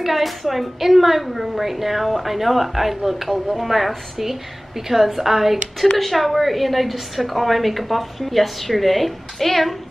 Alright guys, so I'm in my room right now. I know I look a little nasty because I took a shower and I just took all my makeup off from yesterday. And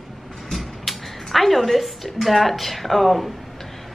I noticed that um,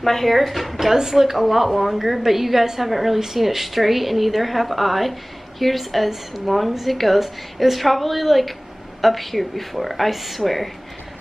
my hair does look a lot longer, but you guys haven't really seen it straight and neither have I. Here's as long as it goes. It was probably like up here before, I swear.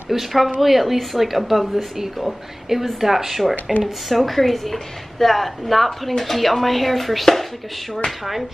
It was probably at least like above this eagle. It was that short and it's so crazy that not putting heat on my hair for such like a short time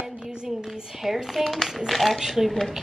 and using these hair things is actually working.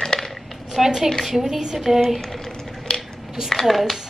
So I take two of these a day just cause,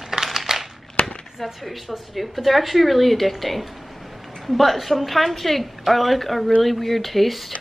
cause that's what you're supposed to do. But they're actually really addicting. But sometimes they are like a really weird taste.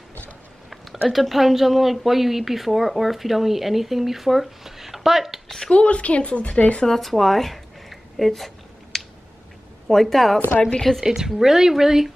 It depends on like what you eat before or if you don't eat anything before. But school was canceled today, so that's why it's like that outside because it's really, really,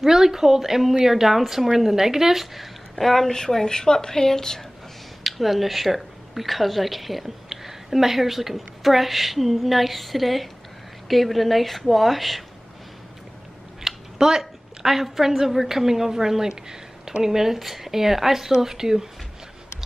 really cold and we are down somewhere in the negatives. And I'm just wearing sweatpants and then this shirt because I can. And my hair is looking fresh and nice today. Gave it a nice wash. But I have friends over coming over in like 20 minutes and I still have to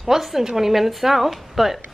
less than 20 minutes now, but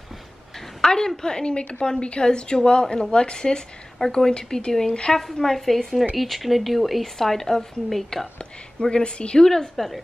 I didn't put any makeup on because Joelle and Alexis are going to be doing half of my face and they're each going to do a side of makeup. We're going to see who does better.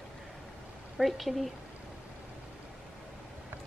Right, Kitty?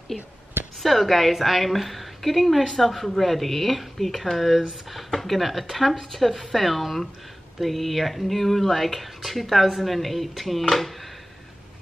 Ew. So guys, I'm getting myself ready because I'm going to attempt to film the new like 2018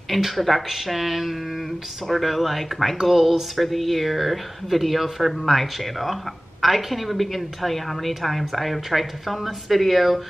introduction, sort of like my goals for the year video for my channel. I can't even begin to tell you how many times I have tried to film this video.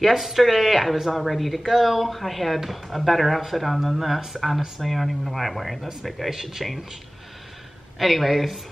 Yesterday, I was all ready to go. I had a better outfit on than this. Honestly, I don't even know why I'm wearing this. Maybe I should change. Anyways,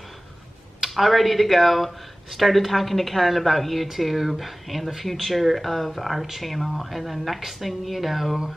all ready to go. Started talking to Ken about YouTube and the future of our channel. And then next thing you know,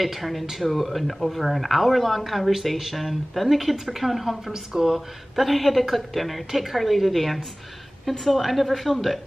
it turned into an over an hour long conversation. Then the kids were coming home from school. Then I had to cook dinner, take Karli to dance. And so I never filmed it.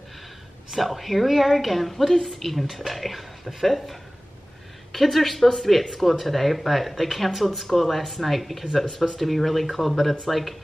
So here we are again. What is even today? The 5th? Kids are supposed to be at school today, but they canceled school last night because it was supposed to be really cold, but it's like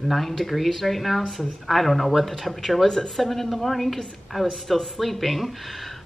nine degrees right now. So I don't know what the temperature was at seven in the morning because I was still sleeping.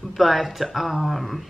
But um,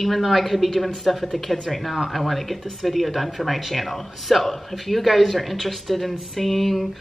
even though I could be doing stuff with the kids right now, I want to get this video done for my channel. So if you guys are interested in seeing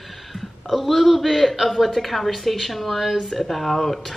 a little bit of what the conversation was about,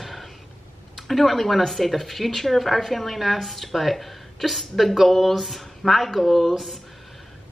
I don't really want to say the future of our family nest, but just the goals, my goals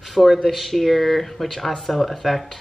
for this year, which also affect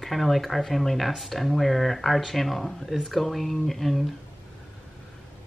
kind of like our family nest and where our channel is going and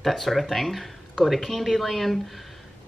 that sort of thing. Go to Candiland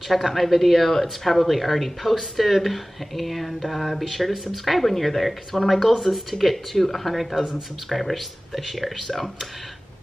check out my video. It's probably already posted and uh, be sure to subscribe when you're there because one of my goals is to get to 100,000 subscribers this year. So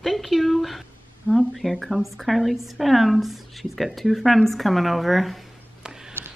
thank you. Oh, here comes Karli's friends. She's got two friends coming over.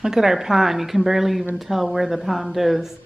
Look at our pond. You can barely even tell where the pond is.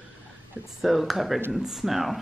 It's so covered in snow.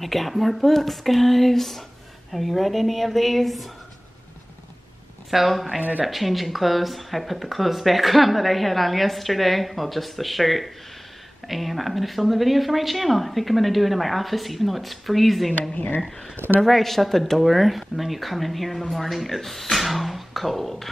I got more books, guys. Have you read any of these? So I ended up changing clothes. I put the clothes back on that I had on yesterday. Well, just the shirt. And I'm gonna film the video for my channel. I think I'm gonna do it in my office even though it's freezing in here. Whenever I shut the door and then you come in here in the morning, it's so cold.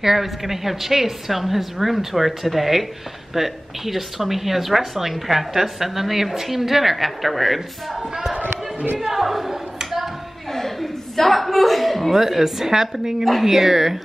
Here I was gonna have Chase film his room tour today, but he just told me he has wrestling practice and then they have team dinner afterwards. Stop moving. What is happening in here?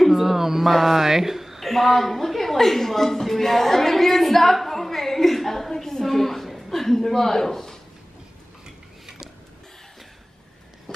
oh my. Mom, look at what he loves doing. Olivia, stop moving. I look like in the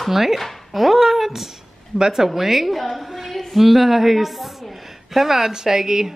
Wait, what? That's a wing? Nice. Come on, Shaggy.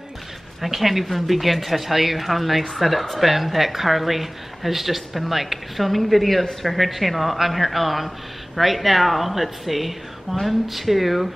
I can't even begin to tell you how nice that it's been that Karli has just been like filming videos for her channel on her own. Right now, let's see, one, two,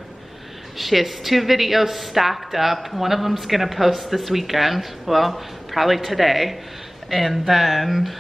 she has two videos stacked up. One of them's gonna post this weekend, well, probably today. And then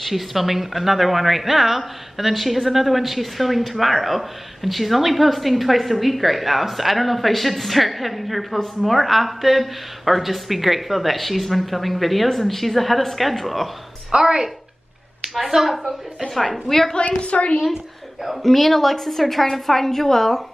she's filming another one right now, and then she has another one she's filming tomorrow. And she's only posting twice a week right now, so I don't know if I should start having her post more often or just be grateful that she's been filming videos and she's ahead of schedule. All right, so it's fine. We are playing sardines. Me and Alexis are trying to find Joelle.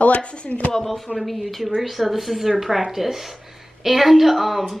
Alexis and Joelle both want to be YouTubers, so this is their practice. And um,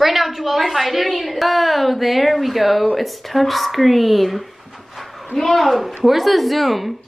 right now Joelle's hiding. Oh, there we go. It's touch screen. You want to? Where's the zoom?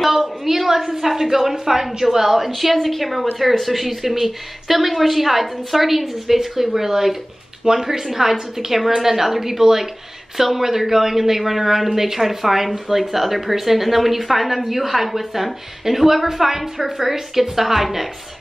So me and Alexis have to go and find Joelle, and she has a camera with her, so she's gonna be filming where she hides. And sardines is basically where like one person hides with the camera, and then other people like film where they're going, and they run around and they try to find like the other person. And then when you find them, you hide with them, and whoever finds her first gets to hide next.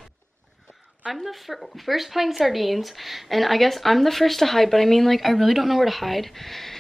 I'm the fir first playing sardines, and I guess I'm the first to hide, but I mean, like, I really don't know where to hide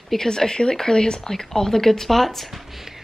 because I feel like Karli has, like, all the good spots.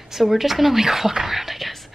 So we're just gonna, like, walk around, I guess.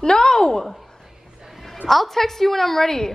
No! I'll text you when I'm ready.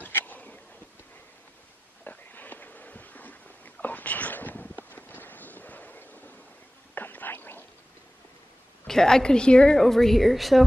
Okay. Oh, jeez. Come find me. Okay, I could hear her over here, so.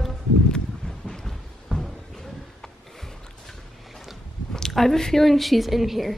I have a feeling she's in here.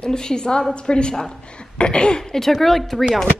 And if she's not, that's pretty sad. it took her like three hours.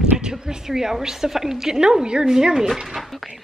It took her three hours to find. Get, no, you're near me. Okay,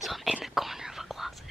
so I'm in the corner of a closet.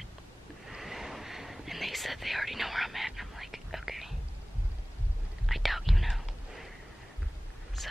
And they said they already know where I'm at. I'm like, okay. I doubt you know. So,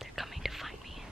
they're coming to find me.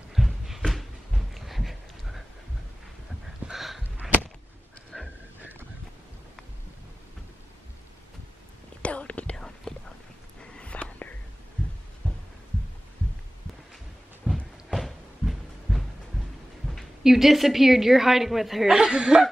Get down, get down, get down. Found her. You disappeared. You're hiding with her.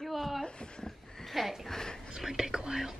You lost. Okay. This might take a while.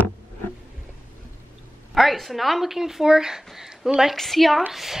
All right, so now I'm looking for Lexios.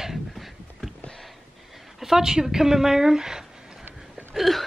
I thought she would come in my room. Ugh.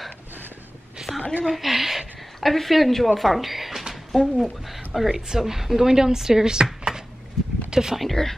It's not under my bed. I have a feeling Joel found her. Oh, all right. So I'm going downstairs to find her.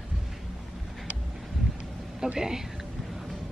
Okay.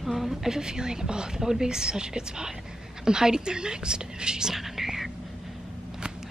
Um, I have a feeling. Oh, that would be such a good spot. I'm hiding there next if she's not under here.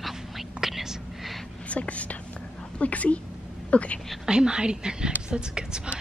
Oh my goodness, it's like stuck. Like, see? Okay, I am hiding there next. That's a good spot.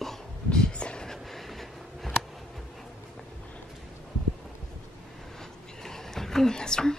Oh, jeez. You in this room?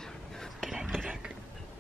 Get in, get in.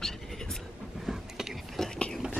Jeez. I can't fit that camera.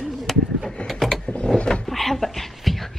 I have that kind of feeling.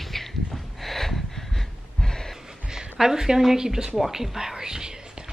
I have a feeling I keep just walking by where she is.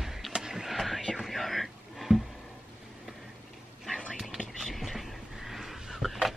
Uh, here we are. My lighting keeps changing. Okay.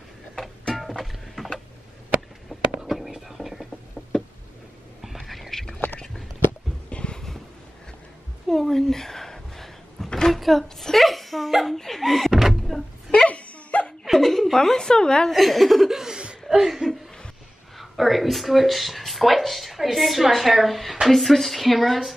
Okay, we found her. Oh my god, here she comes, here she comes. One. Pick up the phone. Why am I so bad at this? Alright, we switched. Switched? I changed my hair. We switched cameras.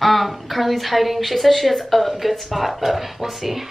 Um, Karli's hiding. She says she has a good spot, but we'll see.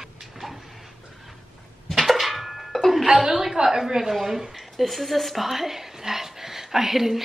I literally caught every other one. This is a spot that I hid in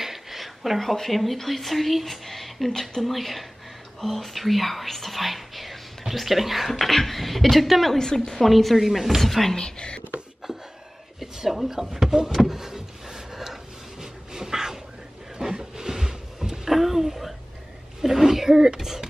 when our whole family played sardines, and it took them like all three hours to find me. Just kidding. it took them at least like 20, 30 minutes to find me. It's so uncomfortable. Ow. It already hurts.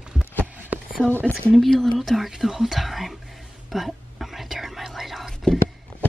So it's gonna be a little dark the whole time, but I'm gonna turn my light off in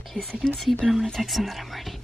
case they can see, but I'm gonna text them that I'm ready.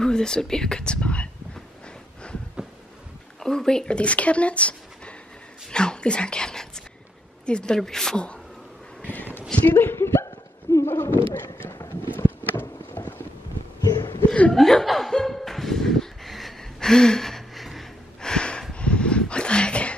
Ooh, this would be a good spot. Ooh, wait, are these cabinets? No, these aren't cabinets. These better be full. What the heck?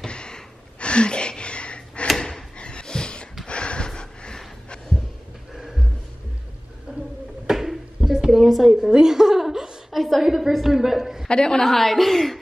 Okay. Just kidding, I saw you, Curly. I saw you the first time, but I didn't want to hide.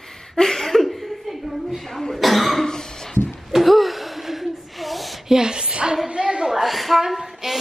yes. I was there the last time,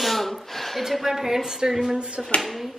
and um, it took my parents 30 minutes to find me.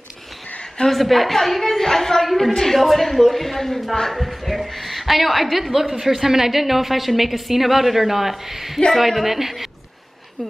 That was a bit. I thought you guys, I thought you were gonna go in and look, and then not look there. I know, I did look the first time and I didn't know if I should make a scene about it or not. Yeah, so I I didn't.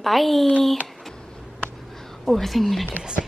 Bye. Oh, I think I'm gonna do this.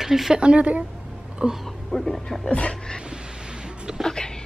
Can I fit under there? Oh, we're gonna try this. Okay.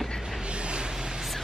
So,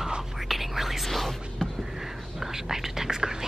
oh, we're getting really small. Gosh, I have to text Karli.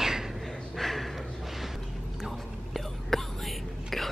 No, no, go away. Go.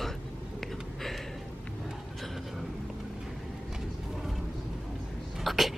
go. Okay.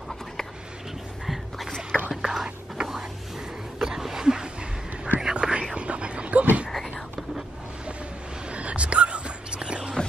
Oh my god. Lexi, go on, go on, go on. Get up here. Hurry up, hurry up. Go on, go on, hurry up. Scoot over, scoot over.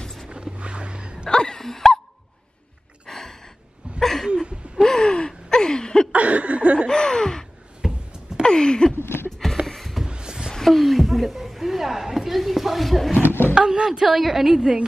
Do that. I feel like you tell each other. I'm not telling her anything.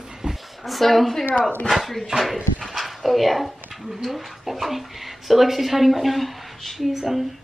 I'm So- trying to figure out these three trays. Oh yeah. Okay. So Lexi's hiding right now. She's um.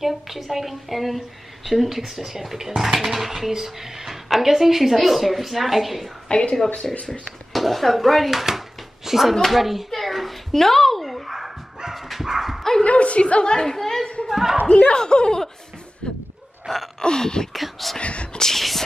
Yep, she's hiding, and she hasn't texted us yet because you know, she's. I'm guessing she's Ew, upstairs. I, nasty. I get to go upstairs first. So ready. She said I'm going ready. upstairs. No. I know she's up there. Liz, come out. No. Oh my gosh. Jeez.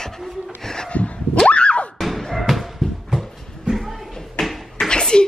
Lexi.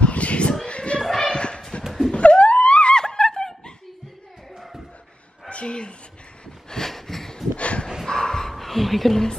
Oh jeez. Jeez. Oh my goodness.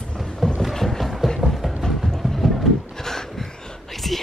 Lexi.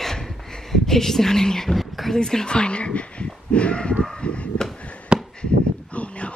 Okay, she's not in here. Karli's gonna find her. Oh no.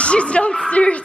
she's downstairs.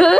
No!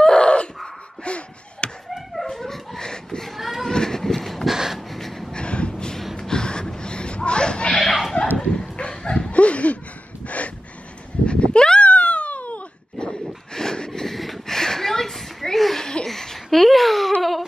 Really screaming. No!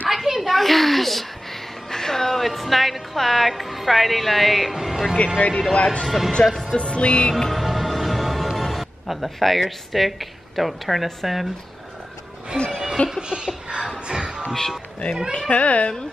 I came down here Gosh. So it's nine o'clock Friday night. We're getting ready to watch some Justice League on the Fire Stick. Don't turn us in. and Ken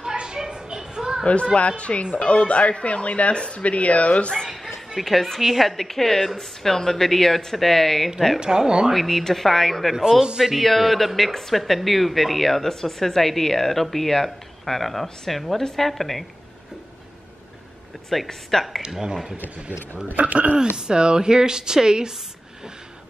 was watching old Our Family Nest videos because he had the kids film a video today that we need to find an It's old video to mix with a new video. This was his idea. It'll be up, I don't know, soon. What is happening? It's like stuck. I don't think it's a good version. So here's Chase,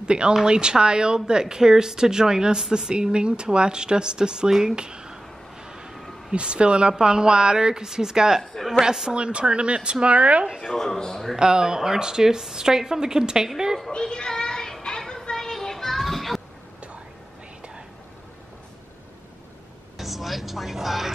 the only child that cares to join us this evening to watch Justice League. He's filling up on water because he's got wrestling tournament tomorrow. Oh, orange juice straight from the container.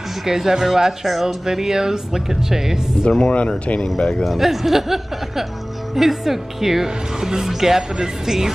Did you guys ever watch our old videos? Look at Chase. They're more entertaining back then. He's so cute with this gap in his teeth.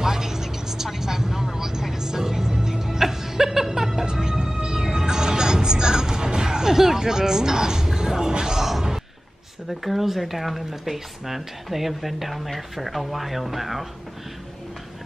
Why do you think it's 25 and over? What kind of stuff do you think they do? Stuff. Look at him. So the girls are down in the basement. They have been down there for a while now.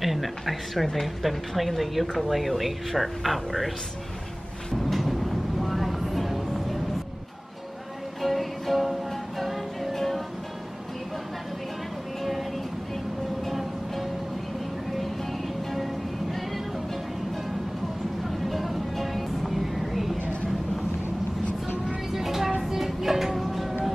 And I swear they've been playing the ukulele for hours.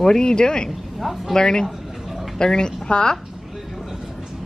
What are you doing? Learning? Learning? Huh?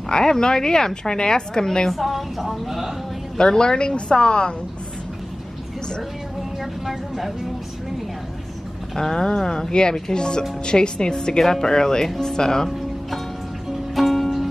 I have no idea. I'm trying to ask them. They, Songs on the ukulele. they're learning songs. Because earlier when we were up in my room, everyone was screaming at us. Oh, yeah, because Chase needs to get up early. So,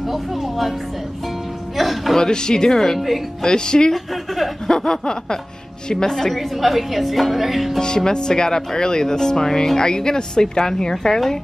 Go from Alexis. what is she doing? Is she? She must Another have reason why we can't sleep with her. she must have got up early this morning. Are you gonna sleep down here, Karli?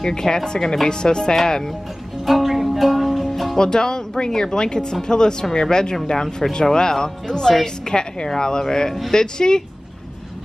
Your cats are gonna be so sad. I'll bring him down. Well, don't bring your blankets and pillows from your bedroom down for Joelle. Too 'cause late. There's cat hair all over it. Did she?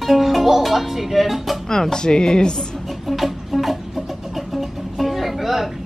Well, Lexi did. Oh, jeez. These are good.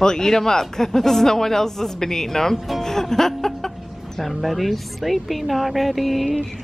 Well, eat them up because no one else has been eating them. Somebody's sleeping already.